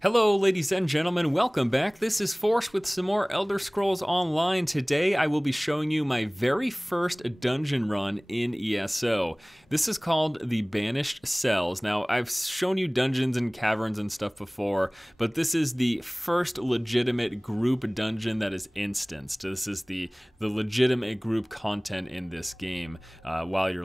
Hello, ladies and gentlemen, welcome back. This is Force with some more Elder Scrolls Online. Today, I will be showing you my very first dungeon run in ESO. This is called the Banished Cells. Now, I've shown you dungeons and caverns and stuff before, but this is the first legitimate group dungeon that is instanced. This is the, the legitimate group content in this game uh, while you're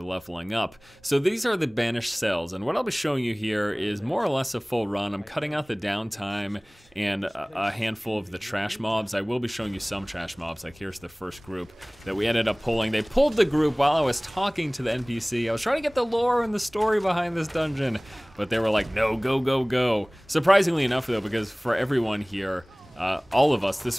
leveling up. So these are the Banished Cells, and what I'll be showing you here is more or less a full run. I'm cutting out the down downtime and a, a, handful of the trash mobs. I will be showing you some trash mobs. Like here's the first group that we ended up pulling. They pulled the group while I was talking to the NPC. I was trying to get the lore and the story behind this dungeon, but they were like, no, go, go, go. Surprisingly enough though, because for everyone here, uh, all of us, this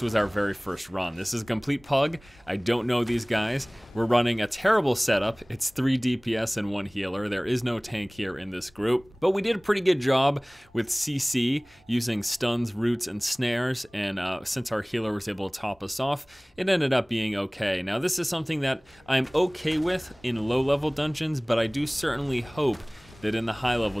was our very first run. This is a complete pug. I don't know these guys. We're running a terrible setup. It's 3 DPS and 1 healer. There is no tank here in this group. But we did a pretty good job with CC using stuns, roots, and snares. And uh, since our healer was able to top us off, it ended up being okay. Now this is something that I'm okay with in low level dungeons, but I do certainly hope that in the high level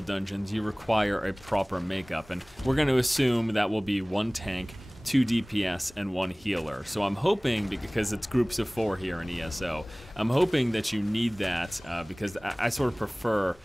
dungeons you require a proper makeup and we're going to assume that will be one tank two DPS and one healer. So I'm hoping, because it's groups of four here in ESO, I'm hoping that you need that uh, because I, I sort of prefer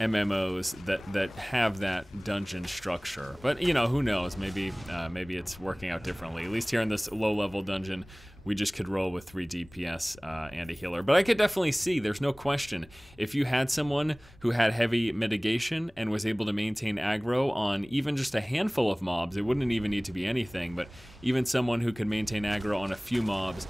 MMOs that that have that dungeon structure. But you know, who knows? Maybe uh, maybe it's working out differently. At least here in this low level dungeon, we just could roll with three DPS uh, and a healer. But I could definitely see, there's no question, if you had someone who had heavy mitigation and was able to maintain aggro on even just a handful of mobs, it wouldn't even need to be anything, but even someone who could maintain aggro on a few mobs,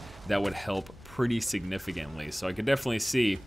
that would help pretty significantly. So I could definitely see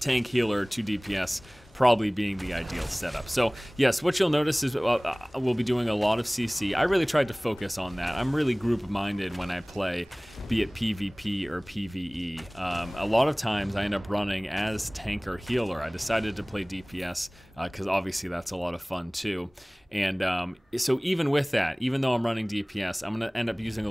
tank healer, 2 DPS, probably being the ideal setup. So yes, what you'll notice is uh, uh we'll be doing a lot of CC. I really tried to focus on that. I'm really group minded when I play, be it PvP or PvE. Um, a lot of times I end up running as tank or healer. I decided to play DPS because uh, obviously that's a lot of fun too. And um, so even with that, even though I'm running DPS, I'm going to end up using a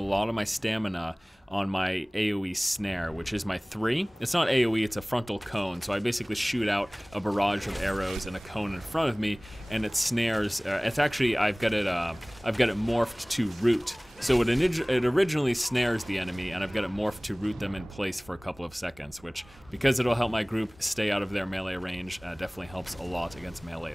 lot of my stamina on my AoE snare, which is my three. It's not AoE, it's a frontal cone. So I basically shoot out a barrage of arrows and a cone in front of me, and it snares. Uh, it's actually I've got it. Uh, I've got it morphed to root. So it, it originally snares the enemy, and I've got it morphed to root them in place for a couple of seconds, which, because it'll help my group stay out of their melee range, uh, definitely helps a lot against melee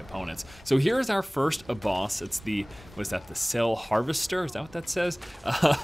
opponents. So here's our first boss. It's the, what is that, the Cell Harvester? Is that what that says? Uh,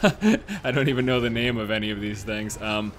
I don't even know the name of any of these things. Um,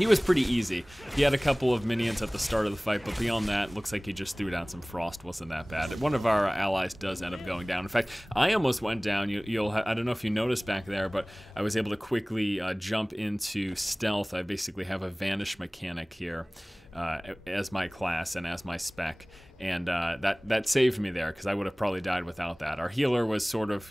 he was pretty easy. He had a couple of minions at the start of the fight, but beyond that, looks like he just threw down some frost. Wasn't that bad. One of our allies does end up going down. In fact, I almost went down. You, will I don't know if you noticed back there, but I was able to quickly uh, jump into stealth. I basically have a vanish mechanic here uh, as my class and as my spec, and uh, that that saved me there because I would have probably died without that. Our healer was sort of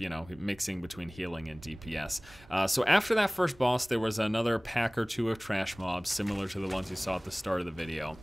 you know mixing between healing and DPS. Uh, so after that first boss, there was another pack or two of trash mobs similar to the ones you saw at the start of the video.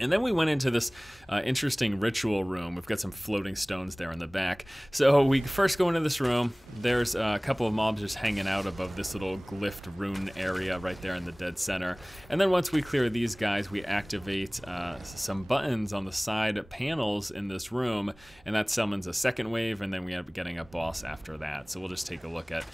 And then we went into this uh, interesting ritual room. We've got some floating stones there in the back. So we first go into this room. There's a couple of mobs just hanging out above this little glyphed rune area right there in the dead center. And then once we clear these guys, we activate uh, some buttons on the side panels in this room, and that summons a second wave, and then we end up getting a boss after that. So we'll just take a look at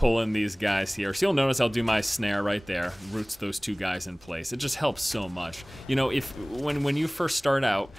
pulling these guys here. So you'll notice I'll do my snare right there, roots those two guys in place. It just helps so much. You know, if when, when you first start out,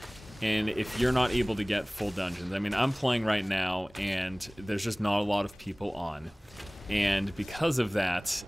and if you're not able to get full dungeons, I mean, I'm playing right now, and there's just not a lot of people on. And because of that,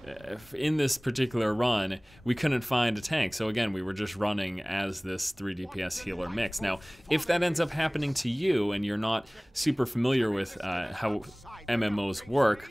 in this particular run, we couldn't find a tank. So again, we were just running as this 3 DPS healer mix. Now, if that ends up happening to you and you're not super familiar with uh, how MMOs work,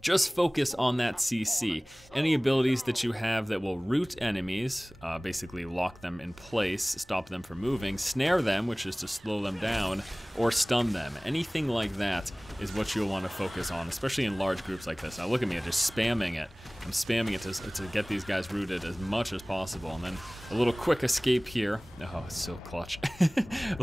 just focus on that CC. Any abilities that you have that will root enemies, uh, basically lock them in place, stop them from moving, snare them, which is to slow them down, or stun them. Anything like that is what you'll want to focus on, especially in large groups like this. Now look at me, I'm just spamming it. I'm spamming it to, to get these guys rooted as much as possible. And then a little quick escape here. Oh, it's so clutch. a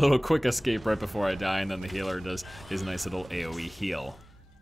little quick escape right before I die, and then the healer does his nice little AoE heal.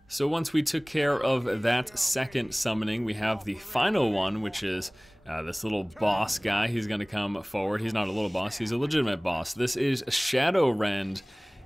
So once we took care of that second summoning, we have the final one, which is uh, this little boss guy. He's going to come forward. He's not a little boss, he's a legitimate boss. This is Shadowrend,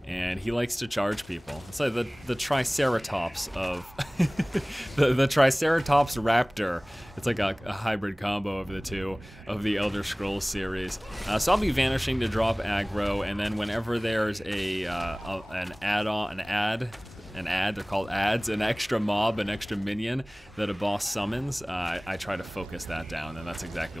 and he likes to charge people. It's like the, the Triceratops of... the, the Triceratops Raptor. It's like a, a, hybrid combo of the two of the Elder Scrolls series. Uh, so I'll be vanishing to drop aggro, and then whenever there's a, uh, a an add-on, an ad an ad, they're called ads, an extra mob, an extra minion that a boss summons, uh, I, try to focus that down, and that's exactly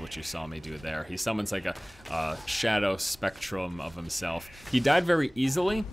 what you saw me do there. He summons like a, a shadow spectrum of himself. He died very easily,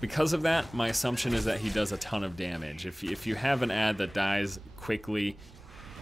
because of that, my assumption is that he does a ton of damage. If, if you have an ad that dies quickly,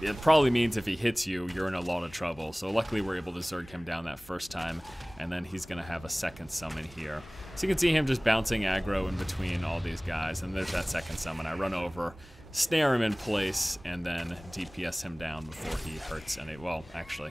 it probably means if he hits you, you're in a lot of trouble. So luckily we're able to Zerg him down that first time, and then he's going to have a second summon here. So you can see him just bouncing aggro in between all these guys, and there's that second summon. I run over, snare him in place, and then DPS him down before he hurts any... Well, actually,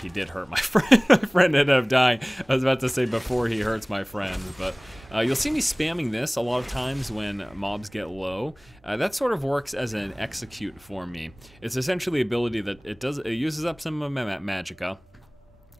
he did hurt my friend. my friend ended up dying. I was about to say before he hurts my friend, but uh, you'll see me spamming this a lot of times when mobs get low. Uh, that sort of works as an execute for me. It's essentially ability that it does. It uses up some of my magicka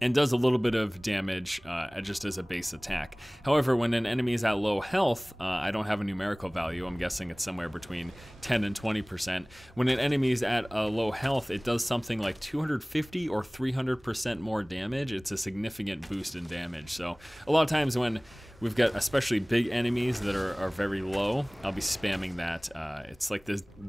and does a little bit of damage uh, just as a base attack. However, when an enemy is at low health, uh, I don't have a numerical value, I'm guessing it's somewhere between 10 and 20%. When an enemy is at a low health, it does something like 250 or 300% more damage. It's a significant boost in damage. So a lot of times when We've got especially big enemies that are, are very low. I'll be spamming that. Uh, it's like this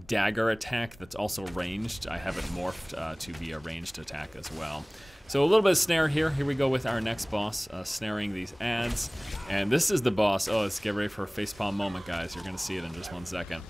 dagger attack that's also ranged. I have it morphed uh, to be a ranged attack as well. So a little bit of snare here. Here we go with our next boss, uh, snaring these ads. And this is the boss. Oh, let's get ready for a facepalm moment, guys. You're to see it in just one second.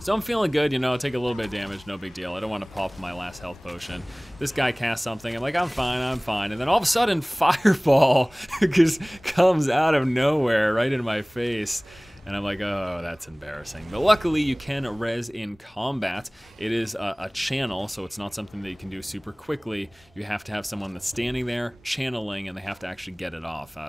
So I'm feeling good, you know, take a little bit of damage, no big deal. I don't want to pop my last health potion. This guy casts something, I'm like, I'm fine, I'm fine. And then all of a sudden, Fireball just comes out of nowhere right in my face. And I'm like, oh, that's embarrassing. But luckily, you can res in combat. It is a, a, channel, so it's not something that you can do super quickly. You have to have someone that's standing there, channeling, and they have to actually get it off. Uh,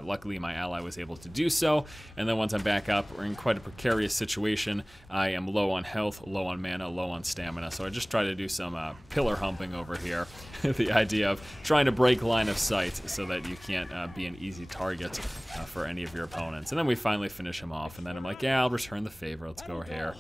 luckily, my ally was able to do so. And then once I'm back up, we're in quite a precarious situation. I am low on health, low on mana, low on stamina. So I just try to do some uh, pillar humping over here. the idea of trying to break line of sight so that you can't uh, be an easy target uh, for any of your opponents. And then we finally finish him off, and then I'm yeah, I'll return the favor. Let's go here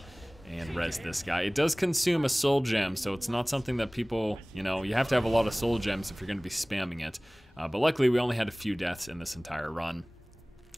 and res this guy. It does consume a soul gem, so it's not something that people, you know, you have to have a lot of soul gems if you're going to be spamming it. Uh, but luckily, we only had a few deaths in this entire run.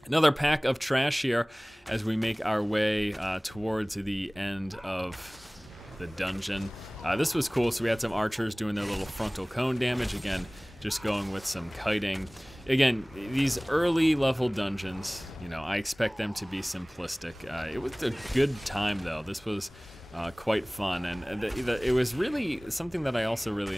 Another pack of trash here as we make our way uh, towards the end of the dungeon. Uh, this was cool, so we had some archers doing their little frontal cone damage. Again, just going with some kiting again, these early level dungeons, you know, I expect them to be simplistic. Uh, it was a good time though. This was uh, quite fun, and the, the, it was really something that I also really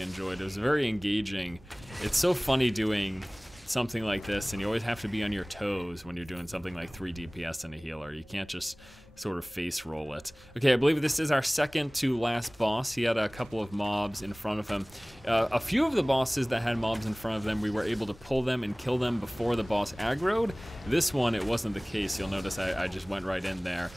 enjoyed. It was very engaging. It's so funny doing something like this, and you always have to be on your toes when you're doing something like 3 DPS and a healer. You can't just sort of face roll it. Okay, I believe this is our second to last boss. He had a couple of mobs in front of him. Uh, a few of the bosses that had mobs in front of them, we were able to pull them and kill them before the boss aggroed. This one, it wasn't the case. You'll notice I, I just went right in there,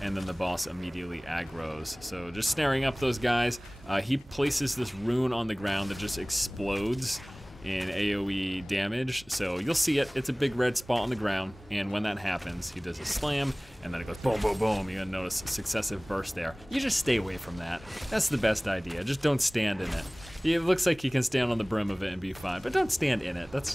and then the boss immediately aggroes. So just snaring up those guys. Uh, he places this rune on the ground that just explodes in AoE damage. So you'll see it. It's a big red spot on the ground. And when that happens, he does a slam, and then it goes boom, boom, boom. You're to notice successive bursts there. You just stay away from that. That's the best idea. Just don't stand in it. It looks like you can stand on the brim of it and be fine, but don't stand in it. That's,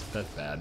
that's bad.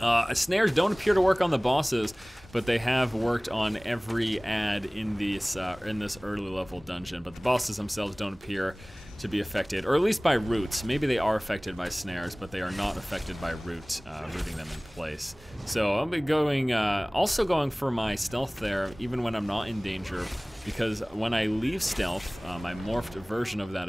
Uh, snares don't appear to work on the bosses, but they have worked on every ad in this uh, in this early level dungeon. But the bosses themselves don't appear to be affected, or at least by roots. Maybe they are affected by snares, but they are not affected by root, uh, rooting them in place. So I'll be going, uh, also going for my stealth there, even when I'm not in danger, because when I leave stealth, uh, my morphed version of that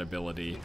ability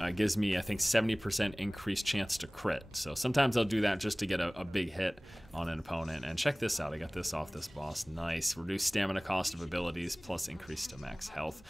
uh, gives me, I think, 70% increased chance to crit. So sometimes I'll do that just to get a, a, big hit on an opponent. And check this out, I got this off this boss. Nice. Reduce stamina cost of abilities plus increase to max health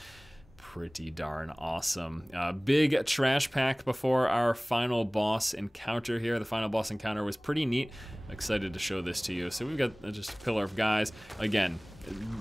pretty darn awesome. Uh, big trash pack before our final boss encounter here. The final boss encounter was pretty neat. Excited to show this to you. So we've got just a pillar of guys. Again,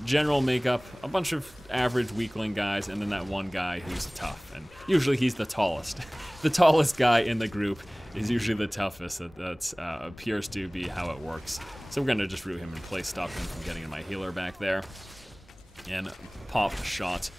general makeup, a bunch of average weakling guys, and then that one guy who's tough. And usually he's the tallest. the tallest guy in the group is usually the toughest. That that's, uh, appears to be how it works. So we're going to just root him and play stop him from getting in my healer back there. And pop shot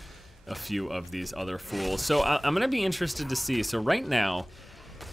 a few of these other fools. So I, I'm going to be interested to see. So right now,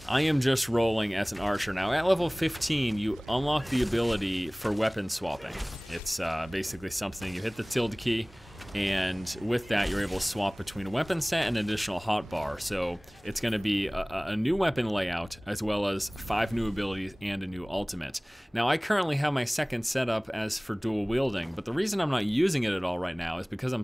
I am just rolling as an archer. Now, at level 15, you unlock the ability for weapon swapping. It's uh, basically something, you hit the tilde key, and with that, you're able to swap between a weapon set and an additional hotbar. So it's going to be a, a, new weapon layout, as well as five new abilities and a new ultimate. Now, I currently have my second setup as for dual wielding, but the reason I'm not using it at all right now is because I'm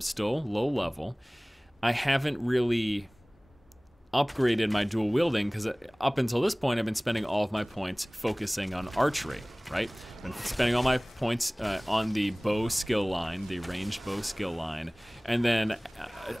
still low level. I haven't really upgraded my dual wielding because uh, up until this point I've been spending all of my points focusing on archery, right? I've been spending all my points uh, on the bow skill line, the ranged bow skill line, and then uh,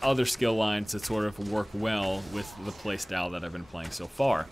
other skill lines that sort of work well with the playstyle that I've been playing so far.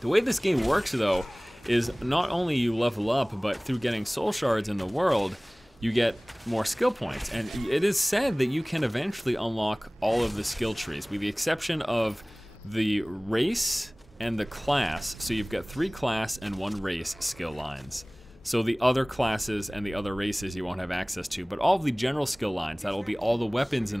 The way this game works though is not only you level up, but through getting soul shards in the world, you get more skill points. And it is said that you can eventually unlock all of the skill trees, with the exception of the race and the class. So you've got three class and one race skill lines. So the other classes and the other races you won't have access to, but all of the general skill lines, that will be all the weapons in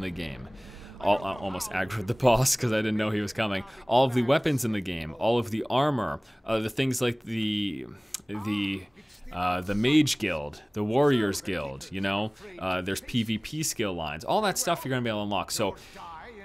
the game. All, uh, almost aggroed the boss because I didn't know he was coming. All of the weapons in the game, all of the armor, uh, the things like the the uh, the Mage Guild, the Warriors Guild, you know, uh, there's PvP skill lines, all that stuff you're gonna be able to unlock. So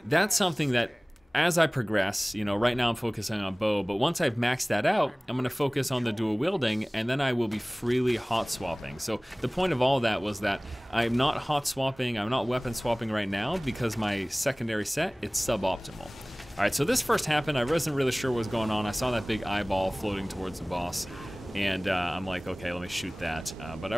that's something that as I progress, you know, right now I'm focusing on bow, but once I've maxed that out, I'm going to focus on the dual wielding, and then I will be freely hot swapping. So the point of all that was that I'm not hot swapping, I'm not weapon swapping right now, because my secondary set, it's suboptimal. Alright, so this first happened, I wasn't really sure what was going on, I saw that big eyeball floating towards the boss, and uh, I'm like, okay, let me shoot that, uh, but I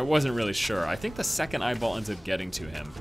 wasn't really sure. I think the second eyeball ends up getting to him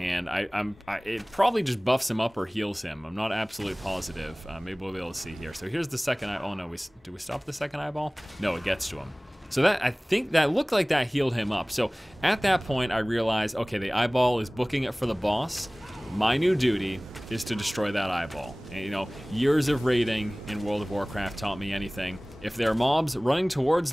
and I, am it probably just buffs him up or heals him. I'm not absolutely positive. Uh, maybe we'll be able to see here. So here's the second eye. Oh no, we do we stop the second eyeball? No, it gets to him. So that I think that looked like that healed him up. So at that point, I realized, okay, the eyeball is booking it for the boss. My new duty is to destroy that eyeball. And, you know, years of raiding in World of Warcraft taught me anything. If there are mobs running towards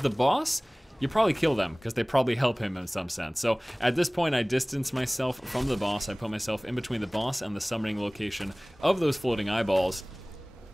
the boss, you probably kill them because they probably help him in some sense. So at this point, I distance myself from the boss. I put myself in between the boss and the summoning location of those floating eyeballs,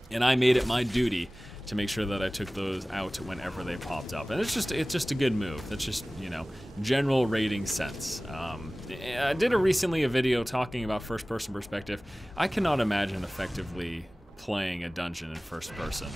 and I made it my duty to make sure that I took those out whenever they popped up. And it's just it's just a good move. That's just, you know, general raiding sense. Um, I did a recently a video talking about first person perspective. I cannot imagine effectively playing a dungeon in first person.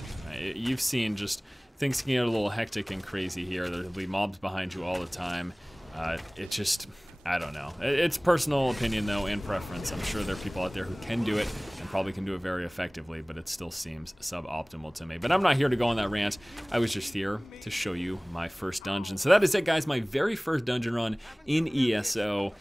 You've seen just things can get a little hectic and crazy here. There'll be mobs behind you all the time. Uh, it just, I don't know. It's personal opinion though and preference. I'm sure there are people out there who can do it and probably can do it very effectively, but it still seems suboptimal to me. But I'm not here to go on that rant. I was just here to show you my first dungeon. So that is it guys, my very first dungeon run in ESO.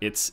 It's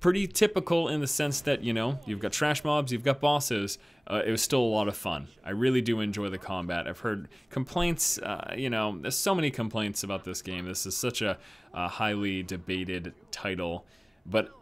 pretty typical in the sense that, you know, you've got trash mobs, you've got bosses. Uh, it was still a lot of fun. I really do enjoy the combat. I've heard complaints, uh, you know, there's so many complaints about this game. This is such a, a highly debated title, but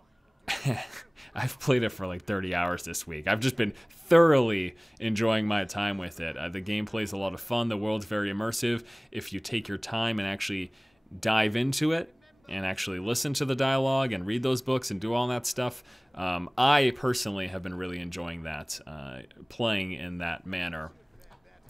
I've played it for like 30 hours this week. I've just been thoroughly enjoying my time with it. Uh, the gameplay is a lot of fun. The world's very immersive. If you take your time and actually dive into it, and actually listen to the dialogue and read those books and do all that stuff. Um, I personally have been really enjoying that, uh, playing in that manner.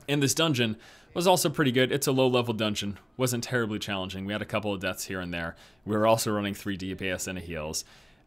And this dungeon was also pretty good. It's a low-level dungeon, wasn't terribly challenging. We had a couple of deaths here and there. We were also running 3 DPS and a heals.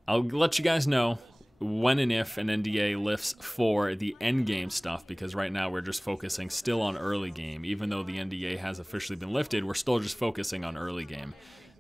I'll let you guys know when and if an NDA lifts for the end game stuff because right now we're just focusing still on early game. Even though the NDA has officially been lifted, we're still just focusing on early game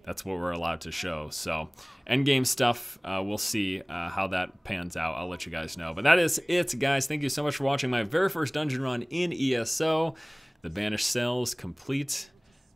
that's what we're allowed to show. So, endgame stuff, uh, we'll see uh, how that pans out. I'll let you guys know. But that is it, guys. Thank you so much for watching my very first dungeon run in ESO. The Banished Cells complete.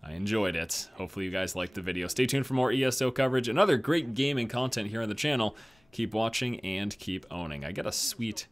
I enjoyed it. Hopefully you guys liked the video. Stay tuned for more ESO coverage and other great gaming content here on the channel. Keep watching and keep owning. I got a sweet,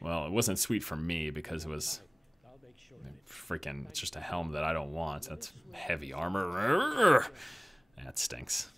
well, it wasn't sweet for me because it was freaking, it's just a helm that I don't want. That's heavy armor. That stinks.